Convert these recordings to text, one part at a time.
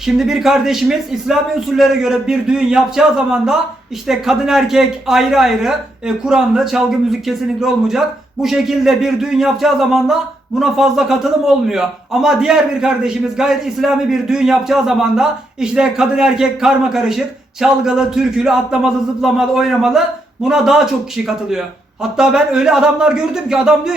Şimdi bir kardeşimiz İslami usullere göre bir düğün yapacağı zaman da işte kadın erkek ayrı ayrı e, Kur'an'da çalgı müzik kesinlikle olmayacak. Bu şekilde bir düğün yapacağı zaman da buna fazla katılım olmuyor. Ama diğer bir kardeşimiz gayri İslami bir düğün yapacağı zaman da işte kadın erkek karma karışık çalgılı, türkülü, atlamalı, zıplamalı, oynamalı buna daha çok kişi katılıyor. Hatta ben öyle adamlar gördüm ki adam diyor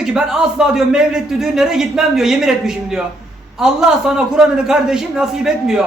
ki ben asla diyor mevlidli düğünlere gitmem diyor yemin etmişim diyor. Allah sana Kur'an'ını kardeşim nasip etmiyor.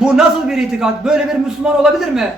Bu nasıl bir itikat? Böyle bir Müslüman olabilir mi?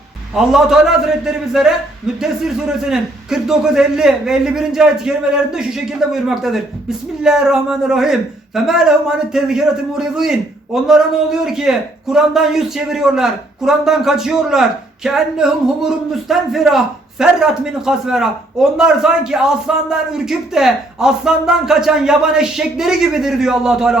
allah Teala Hazretleri bizlere Müddessir suresinin 49, 50 ve 51. ayet-i kerimelerinde şu şekilde buyurmaktadır. Bismillahirrahmanirrahim. فَمَا لَهُمْ عَنِ التَّذْكِرَةِ مُرِضِينَ Onlara ne oluyor ki? Kur'an'dan yüz çeviriyorlar. Kur'an'dan kaçıyorlar. كَأَنَّهُمْ هُمُرٌ مُسْتَنْفِرَةٌ Ferrat min kasvera. Onlar sanki aslandan ürküp de aslandan kaçan yaban eşekleri gibidir diyor allah Teala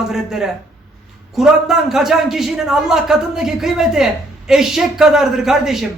Hazretleri. Kur'an'dan kaçan kişinin Allah katındaki kıymeti eşek kadardır kardeşim.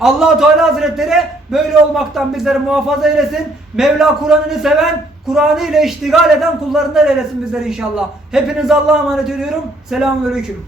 allah Teala Hazretleri böyle olmaktan bizleri muhafaza eylesin. Mevla Kur'an'ını seven, Kur'an'ı ile iştigal eden kullarından eylesin bizleri inşallah. Hepinize Allah'a emanet ediyorum. Selamun Aleyküm.